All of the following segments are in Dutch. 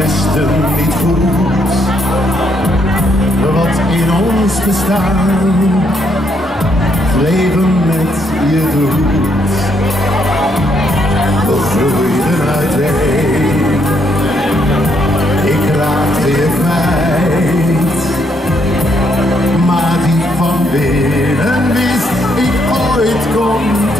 Besten niet goed, wat in ons bestaan, leven met je doet.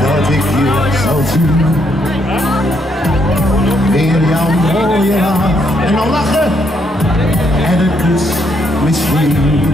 dat ik je zal zien. Weer jouw mooie haar en dan lachen en een kus misschien.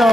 show.